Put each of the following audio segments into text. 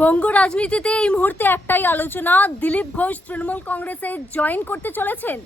বঙ্গ রাজনীতিতে এই মুহূর্তে একটাই আলোচনা, দিলীপ ঘোষ তৃণমূল কংগ্রেসে জয়েন করতে চলেছেন।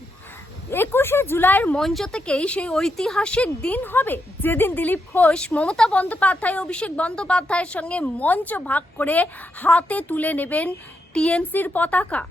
একুশে জুলাইয়ের মঞ্চ থেকেই সেই ঐতিহাসিক দিন হবে। যেদিন দিলীপ ঘোষ, মমতা বন্দ্যোপাধ্যায়, অভিষেক বন্দ্যোপাধ্যায়ের সঙ্গে মঞ্চ ভাগ করে হাতে তুলে নেবেন টিএমসির পতাকা।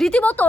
রীতিমতো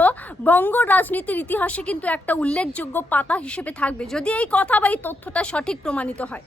বঙ্গ রাজনীতির ইতিহাসে কিন্তু একটা উল্লেখযোগ্য পাতা হিসেবে থাকবে। যদি এই কথা বা এই তথ্যটা সঠিক প্রমাণিত হয়।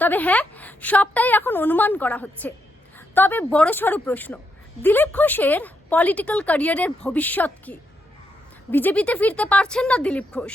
তবে হ্যাঁ সবটাই এখন অনুমান করা হচ্ছে। তবে বড়সড় প্রশ্ন। দিলীপ ঘোষের পলিটিক্যাল ক্যারিয়ারের ভবিষ্যৎ কি? বিজেপিতে ফিরতে পারছেন না দিলীপ ঘোষ।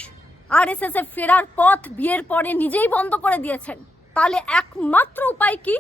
আর এস এ ফেরার পথ বিয়ের পরে নিজেই বন্ধ করে দিয়েছেন। তাহলে একমাত্র উপায় কি?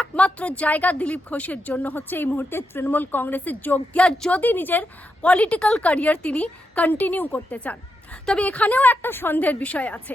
একমাত্র জায়গা দিলীপ ঘোষের জন্য হচ্ছে এই মুহূর্তে তৃণমূল কংগ্রেসের যোগ দেওয়া, যদি নিজের পলিটিক্যাল ক্যারিয়ার তিনি কন্টিনিউ করতে চান। তবে এখানেও একটা সন্দেহের বিষয় আছে।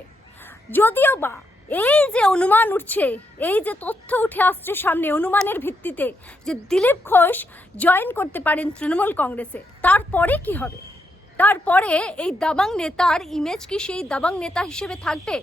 যদিও বা এই যে অনুমান উঠছে, এই যে তথ্য উঠে আসছে সামনে অনুমানের ভিত্তিতে যে দিলীপ ঘোষ জয়েন করতে পারেন তৃণমূল কংগ্রেসে, তারপরে কি হবে? তারপরে এই দাবাং নেতার ইমেজ কি সেই দাবাং নেতা হিসেবে থাকবে?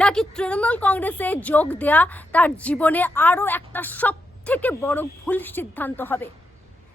নাকি তৃণমূল কংগ্রেসে যোগ দেয়া তার জীবনে আরও একটা সব থেকে বড় ভুল সিদ্ধান্ত হবে?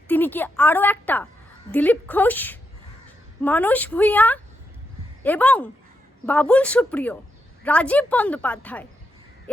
তিনি কি আরও একটা দিলীপ ঘোষ, মানস ভূঁইয়া এবং বাবুল সুপ্রিয়? রাজীব বন্দ্যোপাধ্যায়।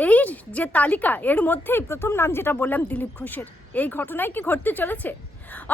এই যে তালিকা, এর মধ্যেই প্রথম নাম যেটা বললাম, দিলীপ ঘোষের। এই ঘটনায় কি ঘটতে চলেছে?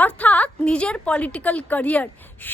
অর্থাৎ নিজের পলিটিক্যাল ক্যারিয়ার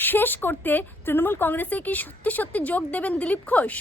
শেষ করতে তৃণমূল কংগ্রেসে কি সত্যি সত্যি যোগ দেবেন দিলীপ ঘোষ?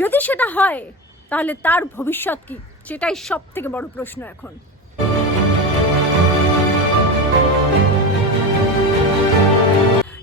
যদি সেটা হয়, তাহলে তার ভবিষ্যৎ কি? সেটাই সব থেকে বড় প্রশ্ন এখন।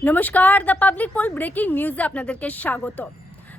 নমস্কার, দ্য পাবলিক পোল ব্রেকিং নিউজে আপনাদেরকে স্বাগত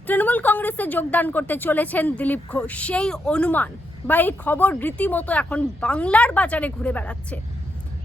তৃণমূল কংগ্রেসে যোগদান করতে চলেছেন দিলীপ ঘোষ। সেই অনুমান বা এই খবর রীতিমতো এখন বাংলার বাজারে ঘুরে বেড়াচ্ছে।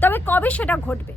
তবে কবে সেটা ঘটবে?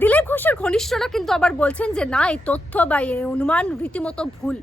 দিলীপ ঘোষের ঘনিষ্ঠরা কিন্তু আবার বলছেন যে, না, এই তথ্য বা এই অনুমান রীতিমতো ভুল।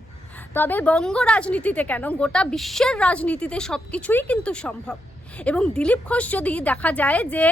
তবে বঙ্গ রাজনীতিতে কেন? গোটা বিশ্বের রাজনীতিতে সব কিছুই কিন্তু সম্ভব। এবং দিলীপ ঘোষ যদি দেখা যায় যে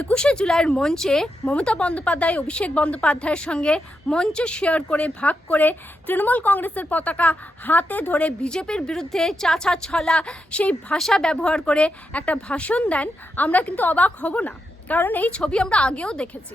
একুশে জুলাইয়ের মঞ্চে মমতা বন্দ্যোপাধ্যায়, অভিষেক বন্দ্যোপাধ্যায়ের সঙ্গে মঞ্চ শেয়ার করে, ভাগ করে তৃণমূল কংগ্রেসের পতাকা হাতে ধরে বিজেপির বিরুদ্ধে চাছা ছলা সেই ভাষা ব্যবহার করে একটা ভাষণ দেন, আমরা কিন্তু অবাক হব না। কারণ এই ছবি আমরা আগেও দেখেছি।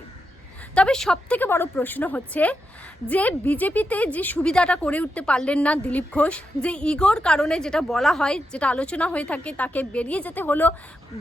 তবে সব থেকে বড় প্রশ্ন হচ্ছে যে বিজেপিতে যে সুবিধাটা করে উঠতে পারলেন না দিলীপ ঘোষ, যে ইগোর কারণে যেটা বলা হয়, যেটা আলোচনা হয়ে থাকে, তাকে বেরিয়ে যেতে হলো।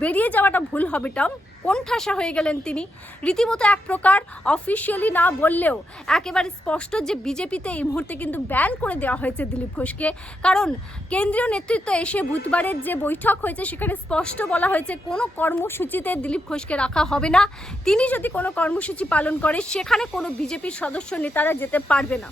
বেরিয়ে যাওয়াটা ভুল হবে, টাম। কোন ঠাসা হয়ে গেলেন তিনি। রীতিমতো এক প্রকার অফিসিয়ালি না বললেও একেবারে স্পষ্ট যে বিজেপিতে এই মুহূর্তে কিন্তু ব্যান করে দেওয়া হয়েছে দিলীপ ঘোষকে। কারণ কেন্দ্রীয় নেতৃত্ব এসে বুধবারের যে বৈঠক হয়েছে, সেখানে স্পষ্ট বলা হয়েছে কোনো কর্মসূচিতে দিলীপ ঘোষকে রাখা হবে না। তিনি যদি কোনো কর্মসূচি পালন করে, সেখানে কোনো বিজেপির সদস্য নেতারা যেতে পারবে না।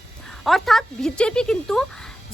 অর্থাৎ বিজেপি কিন্তু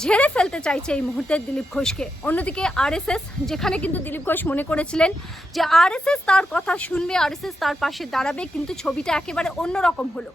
ঝেড়ে ফেলতে চাইছে এই মুহূর্তে দিলীপ ঘোষকে। অন্যদিকে আরএসএস, যেখানে কিন্তু দিলীপ ঘোষ মনে করেছিলেন যে আরএসএস তার কথা শুনবে, আরএসএস তার পাশে দাঁড়াবে, কিন্তু ছবিটা একেবারে অন্যরকম হলো।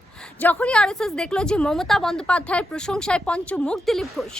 যখনই আরএসএস দেখল যে মমতা বন্দ্যোপাধ্যায়ের প্রশংসায় পঞ্চমুখ দিলীপ ঘোষ,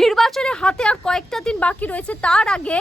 নির্বাচনে হাতে আর কয়েকটা দিন বাকি রয়েছে, তার আগে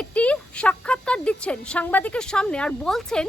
একটি সাক্ষাৎকার দিচ্ছেন সাংবাদিকের সামনে আর বলছেন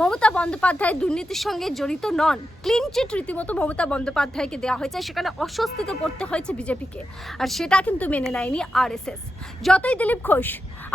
মমতা বন্দ্যোপাধ্যায় দুর্নীতির সঙ্গে জড়িত নন। ক্লিন চিট রীতিমতো মমতা বন্দ্যোপাধ্যায়কে দেওয়া হয়েছে, সেখানে অস্বস্তিতে পড়তে হয়েছে বিজেপিকে। আর সেটা কিন্তু মেনে নেয়নি আরএসএস যতই দিলীপ ঘোষ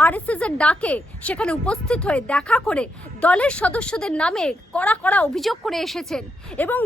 আরএসএস এর ডাকে সেখানে উপস্থিত হয়ে দেখা করে দলের সদস্যদের নামে কড়া কড়া অভিযোগ করে এসেছেন এবং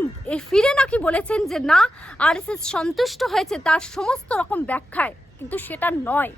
ফিরে নাকি বলেছেন যে, না আরএসএস সন্তুষ্ট হয়েছে তার সমস্ত রকম ব্যাখ্যায়, কিন্তু সেটা নয়।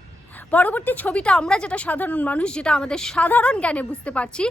পরবর্তী ছবিটা আমরা যেটা সাধারণ মানুষ, যেটা আমাদের সাধারণ জ্ঞানে বুঝতে পারছি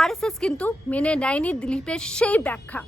আরএসএস কিন্তু মেনে নেয়নি দিলীপের সেই ব্যাখ্যা।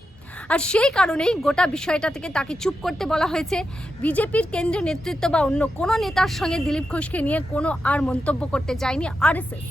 আর সেই কারণেই গোটা বিষয়টা থেকে তাকে চুপ করতে বলা হয়েছে। বিজেপির কেন্দ্রীয় নেতৃত্ব বা অন্য কোনো নেতার সঙ্গে দিলীপ ঘোষকে নিয়ে কোনো আর মন্তব্য করতে যায়নি আরএসএস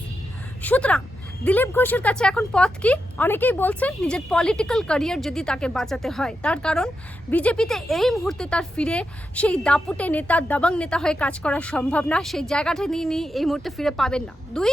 সুতরাং দিলীপ ঘোষের কাছে এখন পথ কি? অনেকেই বলছে নিজের পলিটিক্যাল ক্যারিয়ার যদি তাকে বাঁচাতে হয়। তার কারণ, বিজেপিতে এই মুহূর্তে তার ফিরে সেই দাপুটে নেতা, দাবাং নেতা হয়ে কাজ করা সম্ভব না। সেই জায়গাটা নিয়ে এই মুহূর্তে ফিরে পাবেন না। দুই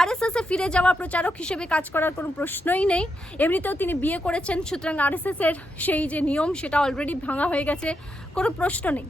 আরএসএস এ ফিরে যাওয়া প্রচারক হিসেবে কাজ করার কোনো প্রশ্নই নেই। এমনিতেও তিনি বিয়ে করেছেন, সুতরাং আরএসএস এর সেই যে নিয়ম, সেটা অলরেডি ভাঙা হয়ে গেছে। কোনো প্রশ্ন নেই।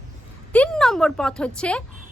তিন নম্বর পথ হচ্ছে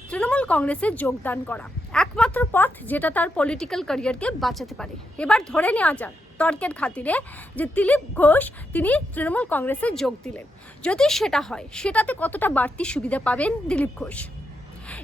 তৃণমূল কংগ্রেসে যোগদান করা। একমাত্র পথ যেটা তার পলিটিক্যাল ক্যারিয়ারকে বাঁচাতে পারে। এবার ধরে নেওয়া যাক তর্কের খাতিরে যে দিলীপ ঘোষ তিনি তৃণমূল কংগ্রেসে যোগ দিলেন। যদি সেটা হয়, সেটাতে কতটা বাড়তি সুবিধা পাবেন দিলীপ ঘোষ?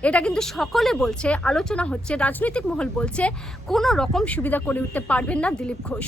এটা কিন্তু সকলে বলছে, আলোচনা হচ্ছে, রাজনৈতিক মহল বলছে, কোনো রকম সুবিধা করে উঠতে পারবেন না দিলীপ ঘোষ।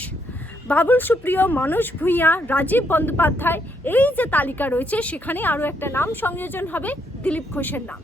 বাবুল সুপ্রিয় মানস ভূঁইয়া, রাজীব বন্দ্যোপাধ্যায়, এই যে তালিকা রয়েছে, সেখানে আরও একটা নাম সংযোজন হবে, দিলীপ ঘোষের নাম।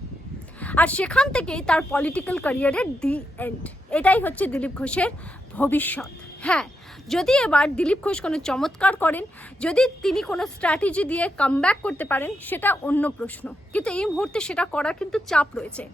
আর সেখান থেকেই তার পলিটিক্যাল ক্যারিয়ারের দি এন্ড এটাই হচ্ছে দিলীপ ঘোষের ভবিষ্যৎ। হ্যাঁ যদি এবার দিলীপ ঘোষ কোনো চমৎকার করেন, যদি তিনি কোনো স্ট্র্যাটেজি দিয়ে কামব্যাক করতে পারেন, সেটা অন্য প্রশ্ন। কিন্তু এই মুহূর্তে সেটা করার কিন্তু চাপ রয়েছে।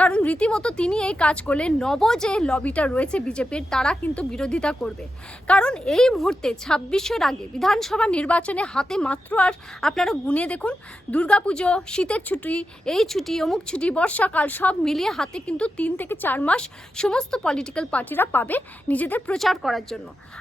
কারণ রীতিমতো তিনি এই কাজ করলে নব যে লবিটা রয়েছে বিজেপির, তারা কিন্তু বিরোধিতা করবে। কারণ এই মুহূর্তে ছাব্বিশের আগে বিধানসভা নির্বাচনে হাতে মাত্র আর আপনারা গুনে দেখুন, দুর্গাপুজো, শীতের ছুটি, এই ছুটি, অমুক ছুটি, বর্ষাকাল, সব মিলিয়ে হাতে কিন্তু তিন থেকে চার মাস সমস্ত পলিটিক্যাল পার্টিরা পাবে নিজেদের প্রচার করার জন্য।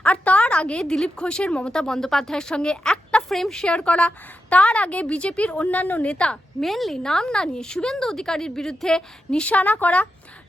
আর তার আগে দিলীপ ঘোষের মমতা বন্দ্যোপাধ্যায়ের সঙ্গে একটা ফ্রেম শেয়ার করা। তার আগে বিজেপির অন্যান্য নেতা মেনলি নাম না নিয়ে শুভেন্দু অধিকারীর বিরুদ্ধে নিশানা করা।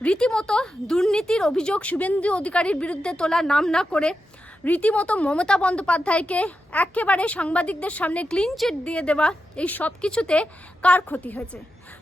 রীতিমতো দুর্নীতির অভিযোগ শুভেন্দু অধিকারীর বিরুদ্ধে তোলা নাম না করে রীতিমতো মমতা বন্দ্যোপাধ্যায়কে একেবারে সাংবাদিকদের সামনে ক্লিন চিট দিয়ে দেওয়া, এই সব কিছুতে কার ক্ষতি হয়েছে?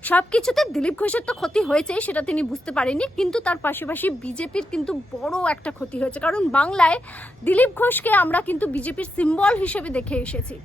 সব কিছুতে দিলীপ ঘোষের তো ক্ষতি হয়েছে, সেটা তিনি বুঝতে পারেনি কিন্তু তার পাশাপাশি বিজেপির কিন্তু বড় একটা ক্ষতি হয়েছে। কারণ বাংলায় দিলীপ ঘোষকে আমরা কিন্তু বিজেপির সিম্বল হিসেবে দেখে এসেছি।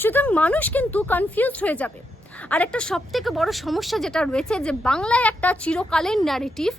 সুতরাং মানুষ কিন্তু কনফিউজ হয়ে যাবে। আর একটা সব থেকে বড় সমস্যা যেটা রয়েছে, যে বাংলায় একটা চিরকালীন ন্যারেটিভ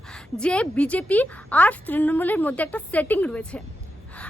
যে বিজেপি আর তৃণমূলের মধ্যে একটা সেটিং রয়েছে।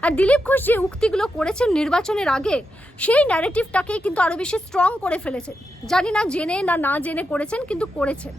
আর দিলীপ ঘোষ যে উক্তিগুলো করেছেন নির্বাচনের আগে, সেই ন্যারেটিভটাকেই কিন্তু আরও বেশি স্ট্রং করে ফেলেছেন। জানি না জেনে না না জেনে করেছেন, কিন্তু করেছেন।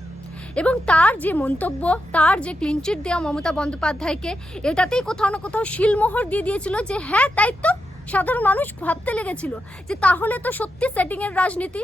এবং তার যে মন্তব্য, তার যে ক্লিনচিট দেওয়া মমতা বন্দ্যোপাধ্যায়কে, এটাতেই কোথাও না কোথাও শিলমোহর দিয়ে দিয়েছিল যে হ্যাঁ তাই তো, সাধারণ মানুষ ভাবতে লেগেছিল যে, তাহলে তো সত্যি সেটিংয়ের রাজনীতি।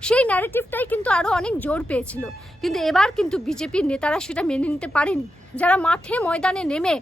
সেই ন্যারেটিভটাই কিন্তু আরও অনেক জোর পেয়েছিল। কিন্তু এবার কিন্তু বিজেপির নেতারা সেটা মেনে নিতে পারেনি। যারা মাঠে ময়দানে নেমে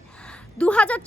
দু হাজার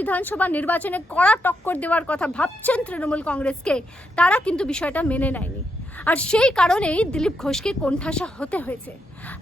বিধানসভা নির্বাচনে কড়া টক্কর দেওয়ার কথা ভাবছেন তৃণমূল কংগ্রেসকে। তারা কিন্তু বিষয়টা মেনে নেয়নি। আর সেই কারণেই দিলীপ ঘোষকে কোণঠাসা হতে হয়েছে।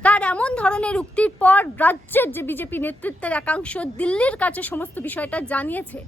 তার এমন ধরনের উক্তির পর রাজ্যের যে বিজেপি নেতৃত্বের একাংশ দিল্লির কাছে সমস্ত বিষয়টা জানিয়েছে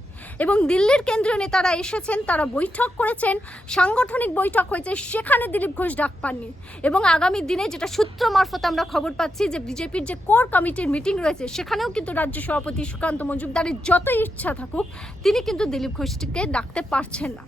এবং দিল্লির কেন্দ্রীয় নেতারা এসেছেন, তারা বৈঠক করেছেন, সাংগঠনিক বৈঠক হয়েছে, সেখানে দিলীপ ঘোষ ডাক পাননি এবং আগামী দিনে যেটা সূত্র মারফত আমরা খবর পাচ্ছি যে বিজেপির যে কোর কমিটির মিটিং রয়েছে, সেখানেও কিন্তু রাজ্য সভাপতি সুকান্ত মজুমদারের যতই ইচ্ছা থাকুক, তিনি কিন্তু দিলীপ ঘোষটিকে ডাকতে পারছেন না।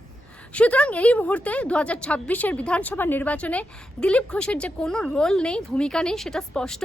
সুতরাং এই মুহূর্তে দু হাজার বিধানসভা নির্বাচনে দিলীপ ঘোষের যে কোনো রোল নেই, ভূমিকা নেই, সেটা স্পষ্ট।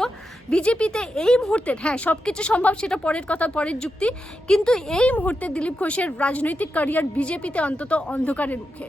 বিজেপিতে এই মুহূর্তে হ্যাঁ সব কিছু সম্ভব, সেটা পরের কথা, পরের যুক্তি। কিন্তু এই মুহূর্তে দিলীপ ঘোষের রাজনৈতিক ক্যারিয়ার বিজেপিতে অন্তত অন্ধকারের মুখে।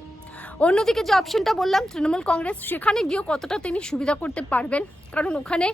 অন্যদিকে যে অপশনটা বললাম, তৃণমূল কংগ্রেস, সেখানে গিয়েও কতটা তিনি সুবিধা করতে পারবেন? কারণ ওখানে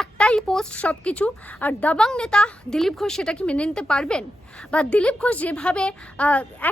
একটাই পোস্ট সব কিছু আর দাবাং নেতা দিলীপ ঘোষ সেটা কি মেনে নিতে পারবেন? বা দিলীপ ঘোষ যেভাবে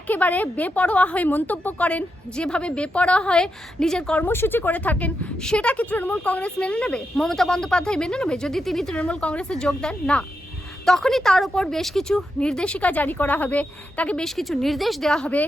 একেবারে বেপরোয়া হয়ে মন্তব্য করেন, যেভাবে বেপরোয়া হয়ে নিজের কর্মসূচি করে থাকেন, সেটা কি তৃণমূল কংগ্রেস মেনে নেবে? মমতা বন্দ্যোপাধ্যায় মেনে নেবে? যদি তিনি তৃণমূল কংগ্রেসে যোগ দেন, না। তখনই তার উপর বেশ কিছু নির্দেশিকা জারি করা হবে। তাকে বেশ কিছু নির্দেশ দেওয়া হবে।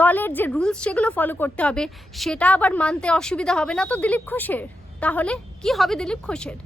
দলের যে রুলস সেগুলো ফলো করতে হবে। সেটা আবার মানতে অসুবিধা হবে না তো দিলীপ ঘোষের? তাহলে কি হবে দিলীপ ঘোষের?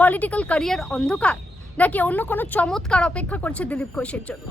পলিটিক্যাল ক্যারিয়ার অন্ধকার? নাকি অন্য কোনো চমৎকার অপেক্ষা করছে দিলীপ ঘোষের জন্য?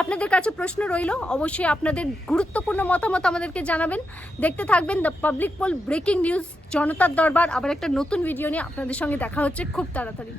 আপনাদের কাছে প্রশ্ন রইল, অবশ্যই আপনাদের গুরুত্বপূর্ণ মতামত আমাদেরকে জানাবেন। দেখতে থাকবেন the public poll breaking news জনতার দরবার। আবার একটা নতুন ভিডিও নিয়ে আপনাদের সঙ্গে দেখা হচ্ছে খুব তাড়াতাড়ি।